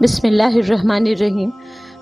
बिसमीम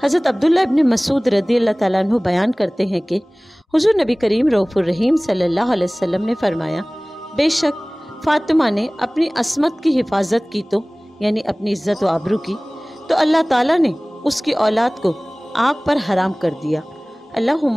हज़रत अब्दुल्ला इब्न मसूद रदी अल्लाह ताला बयान करते हैं कि हुजूर नबी करीम रऊफ़ुर्रहीम सल्लल्लाहु अलैहि वसल्लम ने फरमाया, बेशक फ़ातिमा ने अपनी असमत की हिफाजत की तो यानी अपनी इज़्ज़त व आबरू की तो अल्लाह ताला ने उसकी औलाद को आग पर हराम कर दिया।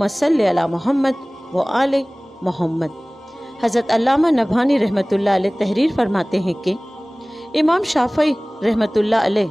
सल्लि अला मोहम्मद व आले मोहम्मद। हज़रत अल्लामा नभानी रहमतुल्लाह अलैह तहरीर फरमाते हैं कि, इमाम शाफ़ी रहमतुल्लाह अलैह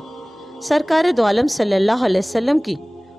सरकार दो आलम सल्लल्लाहु अलैहि वसल्लम की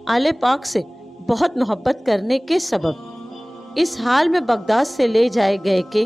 आले पाक से बहुत मोहब्बत करने के सबब। इस हाल में बगदाद से ले जाए गए कि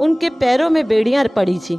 उनके पैरों में बेड़ियाँ पड़ी थी।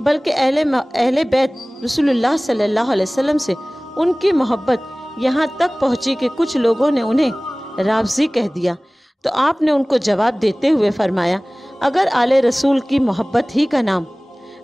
बल्कि अहले अहले बैत रसूलुल्लाह सल्लल्लाहु अलैहि वसल्लम से उनकी मोहब्बत यहाँ तक पहुँची कि कुछ लोगों ने उन्हें रावजी कह दिया। तो आपने उनको जवाब देते हुए फरमाया, अगर आले रसूल की मोहब्बत ही का नाम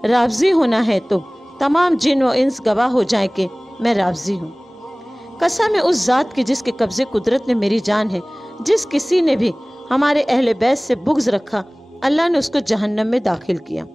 रावजी होना है तो तमाम जिन व इंस गवाह हो जाए कि मैं रावजी हूँ। कसम है उस ज़ात की जिसके कब्ज़े कुदरत ने मेरी जान है, जिस किसी ने भी हमारे अहल बैस से बुग्ज रखा, अल्लाह ने उसको जहन्नम में दाखिल किया।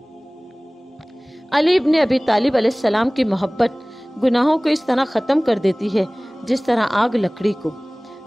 अली ने अभी तालिब सलाम की मोहब्बत गुनाहों को इस तरह ख़त्म कर देती है, जिस तरह आग लकड़ी को।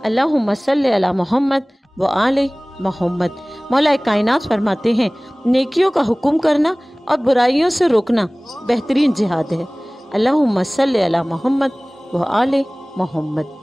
अल्लाह मसल अला मोहम्मद व आल मोहम्मद। मौलाए कायनात फरमाते हैं, नेकियों का हुक्म करना और बुराइयों से रोकना बेहतरीन जिहाद है। अल्लाह मसल मोहम्मद व आल मोहम्मद।